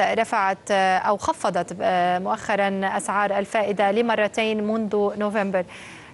رفعت أو خفضت مؤخرا أسعار الفائدة لمرتين منذ نوفمبر.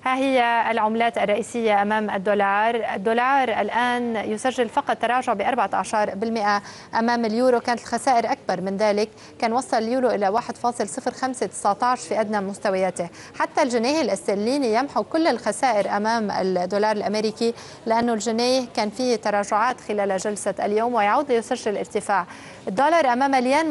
ها هي العملات الرئيسية أمام الدولار. الدولار الآن يسجل فقط تراجع ب 14% أمام اليورو كانت الخسائر أكبر من ذلك. كان وصل اليورو إلى 1.0519 في أدنى مستوياته. حتى الجنيه الاسترليني يمحو كل الخسائر أمام الدولار الأمريكي لأنه الجنيه كان فيه تراجعات خلال جلسة اليوم ويعود ليسجل ارتفاع. الدولار أمام الين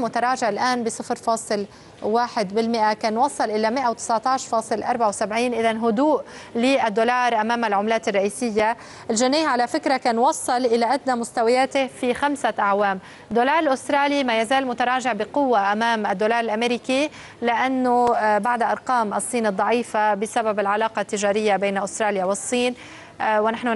متراجع الآن ب 0. واحد بالمئة كان وصل إلى 119.74 إذا هدوء للدولار أمام العملات الرئيسية. الجنيه على فكرة كان وصل إلى أدنى مستوياته في خمسة أعوام. الدولار الأسترالي ما يزال متراجع بقوة أمام الدولار الأمريكي لأنه بعد أرقام الصين الضعيفة بسبب العلاقة التجارية بين أستراليا والصين ونحن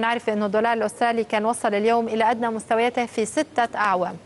نعرف أن الدولار الأسترالي كان وصل اليوم إلى أدنى مستوياته في ستة أعوام.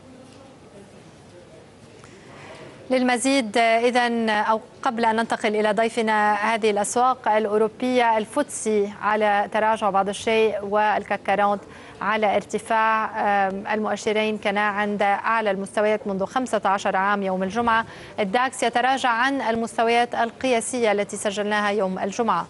للمزيد. إذا أو قبل أن ننتقل إلى ضيفنا هذه الأسواق الأوروبية ال FTSE على تراجع بعض الشيء وال CAC Quarante على ارتفاع المؤشرين كان عند أعلى المستويات منذ 15 عام يوم الجمعة. ال DAX يتراجع عن المستويات القياسية التي سجلناها يوم الجمعة.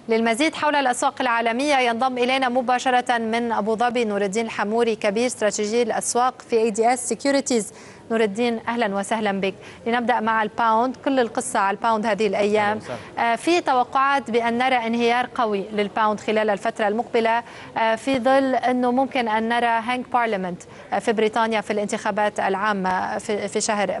للمزيد حول الأسواق العالمية ينضم إلينا مباشرة من أبو ظبي نور الدين الحموري كبير استراتيجي الأسواق في ADS Securities نور الدين أهلا وسهلا بك. لنبدأ مع ال pound كل القصة على ال pound هذه الأيام. آه في توقعات بأن نرى انهيار قوي لل pound خلال الفترة المقبلة. آه في ظل أنه ممكن أن نرى hung parliament آه في بريطانيا في الانتخابات العامة في, شهر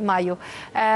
مايو.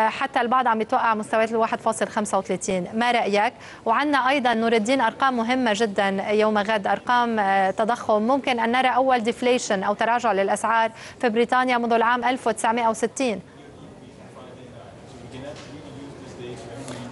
حتى البعض عم يتوقع مستويات ال 1.35 ما رأيك؟ وعندنا أيضا نور الدين أرقام مهمة جدا يوم غد أرقام تضخم. ممكن أن نرى أول deflation أو تراجع للأسعار في بريطانيا منذ العام 1960 60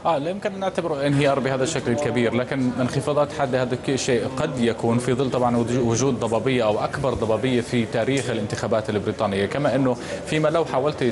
آه لا يمكن أن نعتبره انهيار بهذا الشكل الكبير لكن انخفاضات حد هذا الشيء قد يكون في ظل طبعا وجود ضبابية أو أكبر ضبابية في تاريخ الانتخابات البريطانية. كما إنه فيما لو حاولت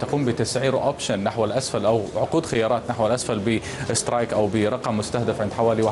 تقوم بتسعير option نحو الأسفل أو عقود خيارات نحو الأسفل ب strike أو برقم مستهدف عند حوالي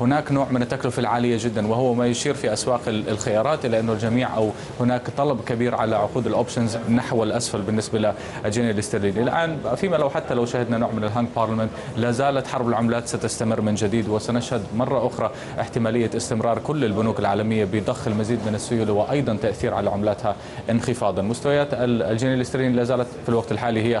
1.40 هناك نوع من التكلفة العالية جدا وهو ما يشير في أسواق الخيارات إلى إنه الجميع أو هناك طلب كبير على عقود ال options نحو الأسفل بالنسبة للجنيه الاسترليني الآن فيما لو حتى لو شهدنا نوع من ال hung parliament لا زالت حرب العملات ستستمر من جديد وسنشهد مرة أخرى احتمالية استمرار كل البنوك العالمية بضخ المزيد من السيولة وأيضا تأثير على عملاتها انخفاضا. مستويات الجنيه الاسترليني لا زالت في الوقت الحالي هي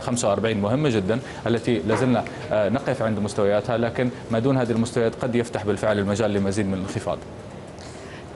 45 مهمة جدا التي لازلنا نقف عند مستوياتها لكن ما دون هذه المستويات قد يفتح بالفعل المجال لمزيد من الانخفاض.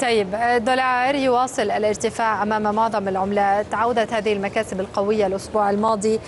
طيب الدولار يواصل الارتفاع أمام معظم العملات عودة هذه المكاسب القوية الأسبوع الماضي.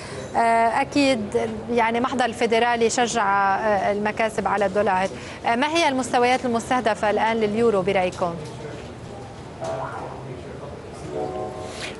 أكيد يعني محضر الفيدرالي شجع المكاسب على الدولار. ما هي المستويات المستهدفة الآن لليورو برأيكم؟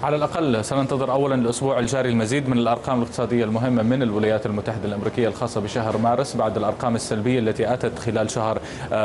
على الأقل سننتظر أولا الأسبوع الجاري المزيد من الأرقام الاقتصادية المهمة من الولايات المتحدة الأمريكية الخاصة بشهر مارس بعد الأرقام السلبية التي أتت خلال شهر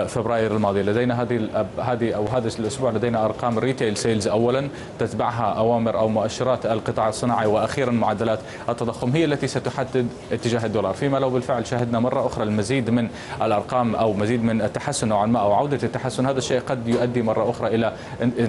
فبراير الماضي. لدينا هذه هذه أو هذا الأسبوع لدينا أرقام ال retail sales أولا تتبعها أوامر أو مؤشرات القطاع الصناعي وأخيرا معدلات التضخم هي التي ستحدد اتجاه الدولار. فيما لو بالفعل شهدنا مرة أخرى المزيد من الأرقام أو مزيد من التحسن نوعا ما أو عودة التحسن هذا الشيء قد يؤدي مرة أخرى إلى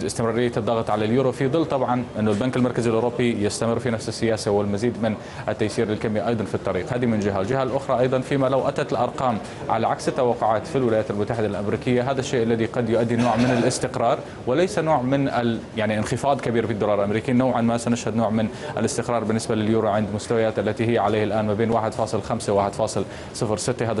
استمرارية الضغط على اليورو في ظل طبعا أنه البنك المركزي الأوروبي يستمر في نفس السياسة والمزيد من التيسير الكمي أيضا في الطريق. هذه من جهة. الجهة الأخرى أيضا فيما لو أتت الأرقام على عكس التوقعات في الولايات المتحدة الأمريكية هذا الشيء الذي قد يؤدي نوع من الاستقرار وليس نوع من ال يعني انخفاض كبير في الدولار الأمريكي. نوعا ما سنشهد نوع من الاستقرار بالنسبة لليورو عند مستويات التي هي عليه الآن ما بين 1.5 و 1.06 هذا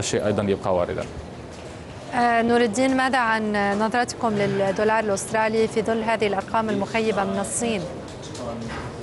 الشيء أيضا يبقى واردا. نور الدين ماذا عن نظرتكم للدولار الأسترالي في ظل هذه الأرقام المخيبة من الصين؟ on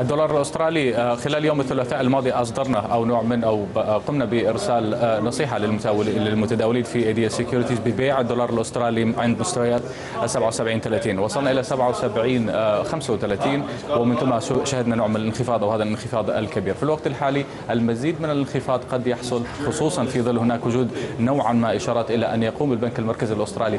الدولار الأسترالي خلال يوم الثلاثاء الماضي اصدرنا أو نوع من أو قمنا بإرسال نصيحة للمتداولين في ايديا سيكيورتيز ببيع الدولار الأسترالي عند مستويات 77 30 وصلنا إلى 77 35 ومن ثم شهدنا نوع من الانخفاض أو هذا الانخفاض الكبير. في الوقت الحالي المزيد من الانخفاض قد يحصل خصوصا في ظل هناك وجود نوعا ما إشارات إلى أن يقوم البنك المركزي الأسترالي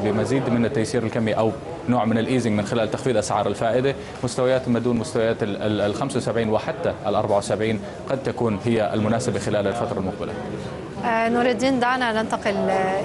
بمزيد من التيسير الكمي أو نوع من الإيزنج من خلال تخفيض أسعار الفائدة. مستويات ما دون مستويات ال 75 وحتى ال 74 قد تكون هي المناسبة خلال الفترة المقبلة. نور الدين دعنا ننتقل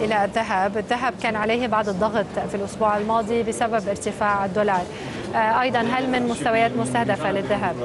إلى الذهب، الذهب كان عليه بعض الضغط في الأسبوع الماضي بسبب ارتفاع الدولار. أيضا هل من مستويات مستهدفة للذهب؟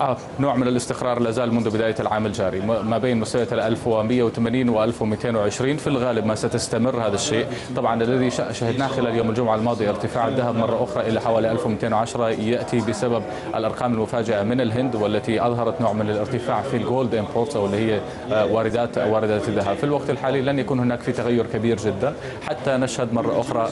آه نوع من الاستقرار لا زال منذ بداية العام الجاري. ما بين مستويات 1180 و 1220 في الغالب ما ستستمر هذا الشيء. طبعا الذي شهدناه خلال يوم الجمعة الماضية ارتفاع الذهب مرة أخرى إلى حوالي 1210 يأتي بسبب الأرقام المفاجئة من الهند والتي أظهرت نوع من الارتفاع في ال gold imports أو اللي هي آه، واردات واردات الذهب. في الوقت الحالي لن يكون هناك في تغير كبير جدا حتى نشهد مرة أخرى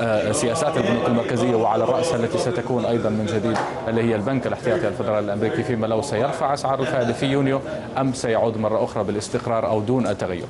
آه، سياسات البنوك المركزية وعلى رأسها التي ستكون أيضا من جديد اللي هي البنك الاحتياطي الفدرالي الأمريكي فيما لو سيرفع أسعار الفائدة في يونيو أم سيعود مرة أخرى بالاستقرار أو دون التغير.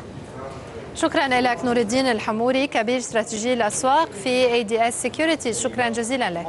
شكرا لك نور الدين الحموري كبير استراتيجي الأسواق في ADS Securities شكرا جزيلا لك.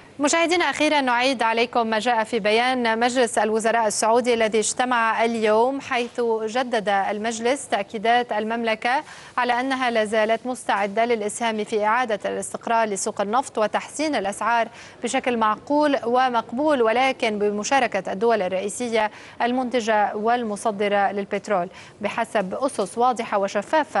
مشاهدينا أخيرا نعيد عليكم ما جاء في بيان مجلس الوزراء السعودي الذي اجتمع اليوم حيث جدد المجلس تأكيدات المملكة على أنها لا زالت مستعدة للإسهام في إعادة الاستقرار لسوق النفط وتحسين الأسعار بشكل معقول ومقبول ولكن بمشاركة الدول الرئيسية المنتجة والمصدرة للبترول. بحسب أسس واضحة وشفافة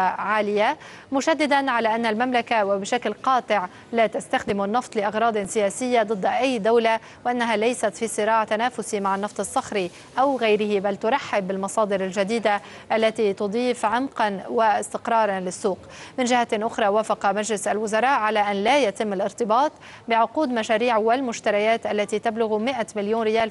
عالية مشددا على أن المملكة وبشكل قاطع لا تستخدم النفط لأغراض سياسية ضد أي دولة وأنها ليست في صراع تنافسي مع النفط الصخري أو غيره بل ترحب بالمصادر الجديدة التي تضيف عمقا واستقرارا للسوق. من جهة أخرى وافق مجلس الوزراء على أن لا يتم الارتباط بعقود مشاريع والمشتريات التي تبلغ 100 مليون ريال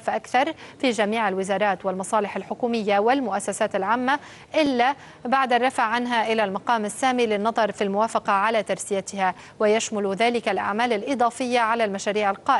فأكثر في جميع الوزارات والمصالح الحكومية والمؤسسات العامة إلا بعد الرفع عنها إلى المقام السامي للنظر في الموافقة على ترسيتها. ويشمل ذلك الأعمال الإضافية على المشاريع القائمة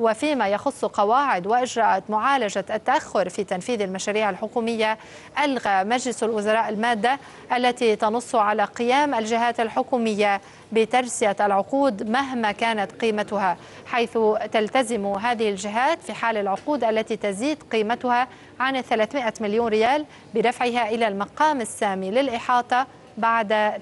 وفيما يخص قواعد وإجراءات معالجة التأخر في تنفيذ المشاريع الحكومية ألغى مجلس الوزراء المادة التي تنص على قيام الجهات الحكومية بترسية العقود مهما كانت قيمتها حيث تلتزم هذه الجهات في حال العقود التي تزيد قيمتها عن 300 مليون ريال برفعها إلى المقام السامي للإحاطة بعد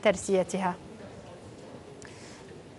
ترسيتها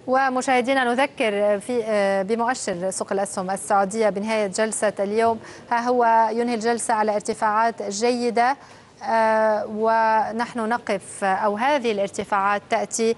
ومشاهدينا نذكر في آه، بمؤشر سوق الأسهم السعودية بنهاية جلسة اليوم ها هو ينهي الجلسة على ارتفاعات جيدة آه، ونحن نقف أو هذه الارتفاعات تأتي